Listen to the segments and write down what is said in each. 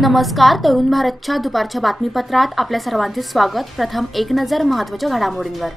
नमस्कार तरुण भारतच्या दुपारच्या बातमीपत्रात आपल्या सर्वांचे स्वागत. प्रथम एक नजर महत्त्वाच्या घडामोडींवर.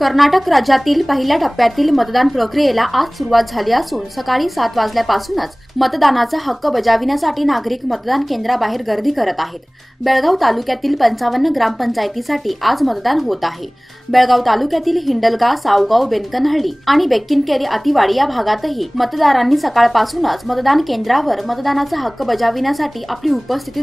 कर्नाटक राज्यातील पहिल्या टप्प्यातील मतदान प्रक्रियेला आज सुरुवात झाली असून सकाळी सात वाजल्यापासूनच मतदानाचा हक्क बजाविण्यासाठी नागरिक मतदान केंद्राबाहेर गर्दी करत आहेत. बेळगाव तालुक्यातील पंचावन्न ग्रामपंचायतीसाठी आज मतदान होत आहे. बेळगाव तालुक्यातील हिंडलगा सावगाव बेनकनहळ्ळी आणि बेक्किनकेरी अतिवाडी या भागातही मतदारांनी सकाळपासूनच मतदान केंद्रावर मतदानाचा हक्क बजाविण्यासाठी आपली उपस्थिती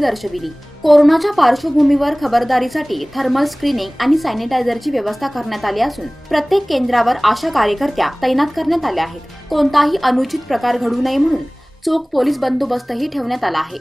दर्शविली. कोरोनाच्या पार्श्वभूमीवर खबरदारीसाठी थर्मल स्क्रीनिंग आणि सॅनिटायझरची व्यवस्था करण्यात आली असून प्रत्येक केंद्रावर आशा कार्यकर्त्या तैनात करण्यात आल्या आहेत. कोणताही अनुचित प्रकार घडू नये म्हणून चोख पोलीस बंदोबस्तही ठेवण्यात आला आहे.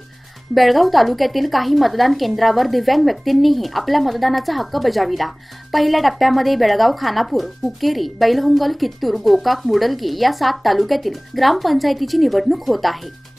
बेळगाव तालुक्यातील काही मतदान केंद्रावर दिव्यांग व्यक्तींनीही आपला मतदानाचा हक्क बजाविला. पहिल्या टप्प्यामध्ये बेळगाव खानापूर हुक्केरी बैलहोंगल कित्तूर गोकाक मुडलगी या सात तालुक्यातील ग्रामपंचायतीची निवडणूक होत आहे.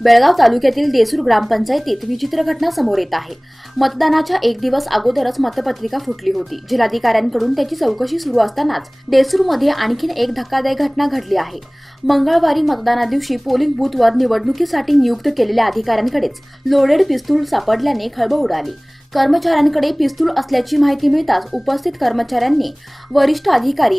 बेळगाव तालुक्यातील देसूर ग्रामपंचायतीत विचित्र घटना समोर येत आहे. मतदानाच्या एक दिवस अगोदरच मतपत्रिका फुटली होती. जिल्हाधिकाऱ्यांकडून त्याची चौकशी सुरू असतानाच देसूरमध्ये आणखीन एक धक्कादायक घटना घडली आहे. मंगळवारी मतदाना दिवशी पोलिंग बूथवर निवडणुकीसाठी नियुक्त केलेल्या अधिकाऱ्यांकडेच लोडेड पिस्तूल सापडल्याने खळबळ उडाली. कर्मचाऱ्यांकडे पिस्तूल असल्याची माहिती मिळताच उपस्थित कर्मचाऱ्यांनी वरिष्ठ अधिकारी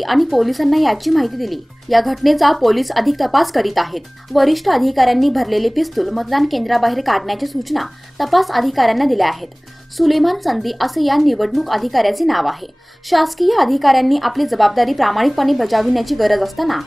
आणि पोलिसांना याची माहिती दिली. या घटनेचा पोलीस अधिक तपास करीत आहेत. वरिष्ठ अधिकाऱ्यांनी भरलेले पिस्तूल मतदान केंद्राबाहेर काढण्याच्या सूचना तपास अधिकाऱ्यांना दिल्या आहेत. सुलेमान संधी असे या निवडणूक अधिकाऱ्याचे नाव आहे. शासकीय अधिकाऱ्यांनी आपली जबाबदारी प्रामाणिकपणे बजाविण्याची गरज असताना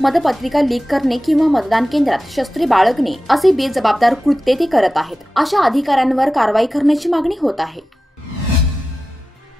मतपत्रिका लीक करणे किंवा मतदान केंद्रात शस्त्रे बाळगणे असे बेजबाबदार कृत्य ते करत आहेत. अशा अधिकाऱ्यांवर कारवाई करण्याची मागणी होत आहे.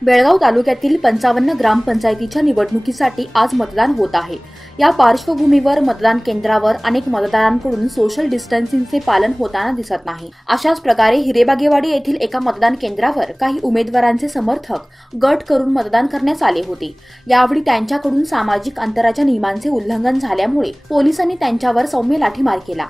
बेळगाव तालुक्यातील पंचावन्न ग्रामपंचायतीच्या निवडणुकीसाठी आज मतदान होत आहे. या पार्श्वभूमीवर मतदान केंद्रावर अनेक मतदारांकडून सोशल डिस्टन्सिंगचे पालन होताना दिसत नाही. अशाच प्रकारे हिरेबागेवाडी येथील एका मतदान केंद्रावर काही उमेदवारांचे समर्थक गट करून मतदान करण्यास आले होते. यावेळी त्यांच्याकडून सामाजिक अंतराच्या नियमांचे उल्लंघन झाल्यामुळे पोलिसांनी त्यांच्यावर सौम्य लाठीमार केला.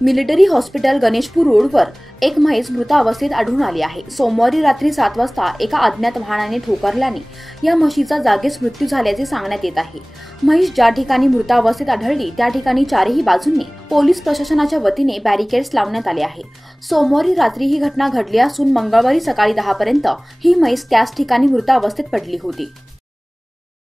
मिलिटरी हॉस्पिटल गणेशपूर रोडवर एक म्हैस मृत अवस्थेत आढळून आली आहे. सोमवारी रात्री सात वाजता एका अज्ञात वाहनाने ठोकरल्याने या म्हशीचा जागीच मृत्यू झाल्याचे सांगण्यात येत आहे. म्हैस ज्या ठिकाणी मृत अवस्थेत आढळली त्या ठिकाणी चारही बाजूंनी पोलीस प्रशासनाच्या वतीने बॅरिकेड्स लावण्यात आले आहे. सोमवारी रात्री ही घटना घडली असून मंगळवारी सकाळी दहापर्यंत ही म्हैस त्याच ठिकाणी मृत अवस्थेत पडली होती.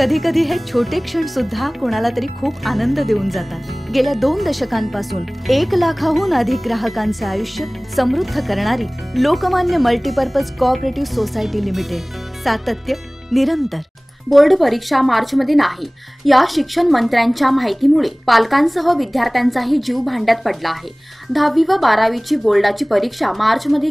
कधी कधी हे छोटे क्षण सुद्धा कोणाला तरी खूप आनंद देऊन जातात. गेल्या दोन दशकांपासून एक लाखाहून अधिक ग्राहकांचे आयुष्य समृद्ध करणारी Lokmanya multipurpose cooperative society limited सातत्य निरंतर. बोर्ड परीक्षा मार्चमध्ये नाही. या शिक्षण मंत्र्यांच्या माहितीमुळे पालकांसह विद्यार्थ्यांचाही जीव भांड्यात पडला आहे. दहावी व बारावीची बोर्डाची परीक्षा मार्चमध्ये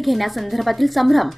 घेण्यासंदर्भातील संभ्रम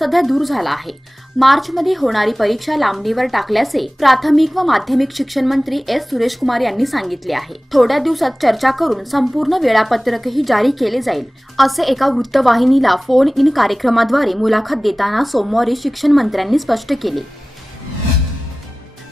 सध्या दूर झाला आहे. मार्चमध्ये होणारी परीक्षा लांबणीवर टाकल्याचे प्राथमिक व माध्यमिक शिक्षण मंत्री एस. सुरेश कुमार यांनी सांगितले आहे. थोड्या दिवसात चर्चा करून संपूर्ण वेळापत्रकही जारी केले जाईल असे एका वृत्तवाहिनीला फोन इन कार्यक्रमाद्वारे मुलाखत देताना सोमवारी शिक्षण मंत्र्यांनी स्पष्ट केले.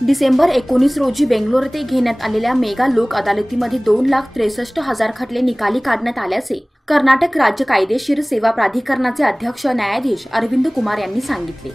डिसेंबर एकोणीस रोजी बेंगलोर येथे घेण्यात आलेल्या मेगा लोक अदालतीमध्ये दोन लाख त्रेसष्ट हजार खटले निकाली काढण्यात आल्याचे कर्नाटक राज्य कायदेशीर सेवा प्राधिकरणाचे अध्यक्ष न्यायाधीश अरविंद कुमार यांनी सांगितले.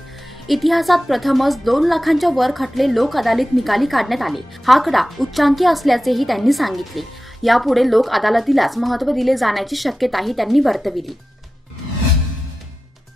इतिहासात प्रथमच दोन लाखांच्या वर खटले लोक अदालत निकाली काढण्यात आले. हा आकडा उच्चांकी असल्याचेही त्यांनी सांगितले. यापुढे लोक अदालतीलाच महत्त्व दिले जाण्याची शक्यताही त्यांनी वर्तविली.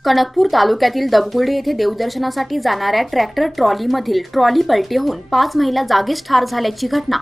कनकपूर तालुक्यातील दबगुर्डे येथे देवदर्शनासाठी जाणाऱ्या ट्रॅक्टर ट्रॉलीमधील ट्रॉली पलटी होऊन पाच महिला जागीच ठार झाल्याची घटना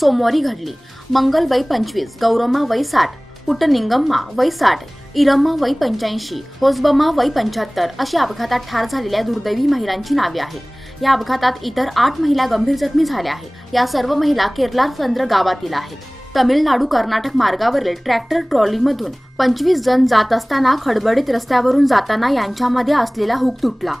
सोमवारी घडली. मंगल वय पंचवीस गौरम्मा वय साठ पुटनिंगम्मा वय साठ इरम्मा वय पंच्याऐंशी होसबम्मा वय पंच्याहत्तर अशी अपघातात ठार झालेल्या दुर्दैवी महिलांची नावे आहेत. या अपघातात इतर आठ महिला गंभीर जखमी झाल्या आहेत. या सर्व महिला केरला चंद्र गावातील आहेत. तमिळनाडू कर्नाटक मार्गावरील ट्रॅक्टर ट्रॉलीमधून पंचवीस जण जात असताना खडबडीत रस्त्यावरून जाताना यांच्यामध्ये असलेला हुक तुटला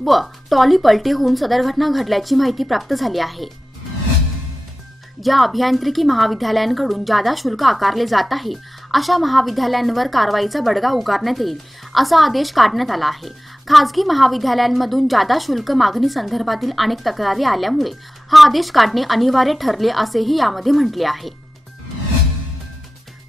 व ट्रॉली पलटी होऊन सदर घटना घडल्याची माहिती प्राप्त झाली आहे. ज्या अभियांत्रिकी महाविद्यालयांकडून जादा शुल्क आकारले जात आहे अशा महाविद्यालयांवर कारवाईचा बडगा उगारण्यात येईल असा आदेश काढण्यात आला आहे. खासगी महाविद्यालयांमधून जादा शुल्क मागणी संदर्भातील अनेक तक्रारी आल्यामुळे हा आदेश काढणे अनिवार्य ठरले असेही यामध्ये म्हटले आहे.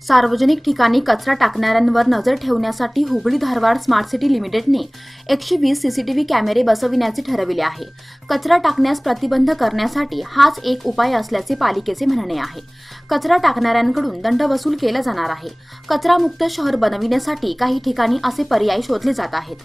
सार्वजनिक ठिकाणी कचरा टाकणाऱ्यांवर नजर ठेवण्यासाठी हुबळी धारवाड स्मार्ट सिटी लिमिटेडने एकशे वीस सीसीटीव्ही कॅमेरे बसविण्याचे ठरविले आहे. कचरा टाकण्यास प्रतिबंध करण्यासाठी हाच एक उपाय असल्याचे पालिकेचे म्हणणे आहे. कचरा टाकणाऱ्यांकडून दंड वसूल केला जाणार आहे. कचरामुक्त शहर बनविण्यासाठी काही ठिकाणी असे पर्याय शोधले जात आहेत.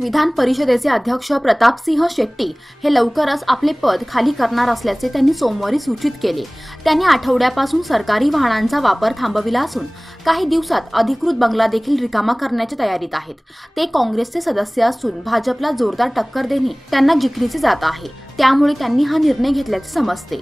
विधान परिषदेचे अध्यक्ष प्रतापसिंह शेट्टी हे लवकरच आपले पद खाली करणार असल्याचे त्यांनी सोमवारी सूचित केले. त्यांनी आठवड्यापासून सरकारी वाहनांचा वापर थांबविला असून काही दिवसात अधिकृत बंगला देखील रिकामा करण्याच्या तयारीत आहेत. ते काँग्रेसचे सदस्य असून भाजपला जोरदार टक्कर देणे त्यांना जिकरीचे जात आहे. त्यामुळे त्यांनी हा निर्णय घेतल्याचे समजते.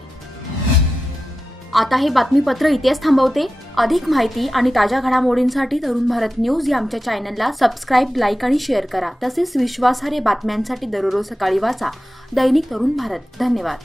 आता हे बातमीपत्र इथेच थांबवते. अधिक माहिती आणि ताज्या घडामोडींसाठी तरुण भारत न्यूज या आमच्या चॅनलला सबस्क्राईब लाईक आणि शेअर करा. तसेच विश्वासार्ह बातम्यांसाठी दररोज सकाळी वाचा. दैनिक तरुण भारत. धन्यवाद.